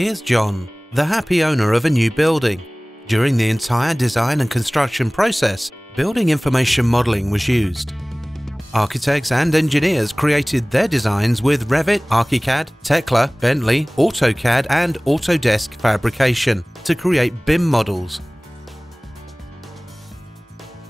Here's John, the happy owner of a new building. During the entire design and construction process, building information modelling was used. Architects and engineers created their designs with Revit, ArchiCAD, Tekla, Bentley, AutoCAD and Autodesk Fabrication to create BIM models.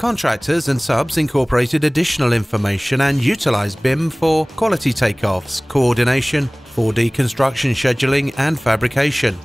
Contractors and subs incorporated additional information and utilized BIM for quantity takeoffs, coordination, 4D construction scheduling and fabrication.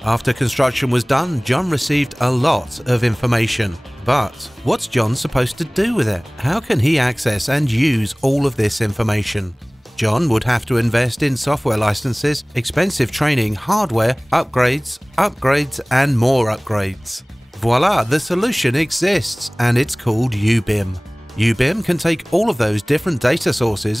After construction was done, John received a lot of information. But what's John supposed to do with it? How can he access and use all of this information? John would have to invest in software licenses, expensive training, hardware, upgrades, upgrades, and more upgrades. Voila, the solution exists, and it's called YouBIM. YouBIM can take all of those different data sources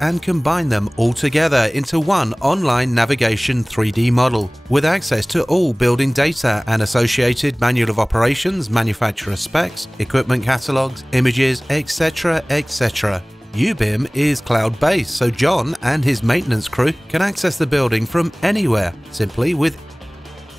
and combine them all together into one online navigation 3D model with access to all building data and associated manual of operations, manufacturer specs, equipment catalogs, images, etc. etc. YouBIM is cloud-based, so John and his maintenance crew can access the building from anywhere, simply with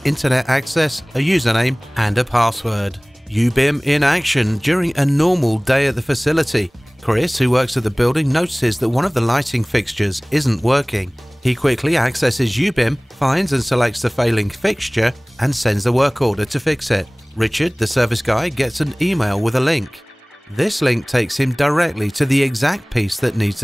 internet access, a username and a password. YouBIM in action during a normal day at the facility. Chris, who works at the building, notices that one of the lighting fixtures isn't working. He quickly accesses YouBIM, finds and selects the failing fixture, and sends the work order to fix it. Richard, the service guy, gets an email with a link. This link takes him directly to the exact piece that needs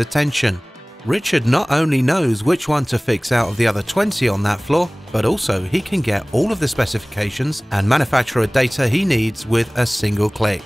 attention. Richard not only knows which one to fix out of the other 20 on that floor, but also he can get all of the specifications and manufacturer data he needs with a single click.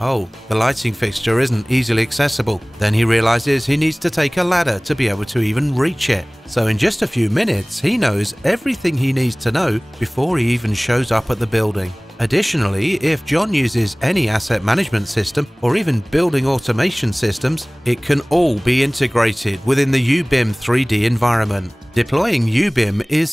Oh, the lighting fixture isn't easily accessible. Then he realizes he needs to take a ladder to be able to even reach it. So in just a few minutes, he knows everything he needs to know before he even shows up at the building. Additionally, if John uses any asset management system or even building automation systems, it can all be integrated within the YouBIM 3D environment. Deploying YouBIM is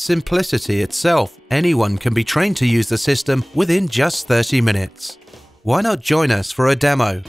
simplicity itself. Anyone can be trained to use the system within just 30 minutes. Why not join us for a demo?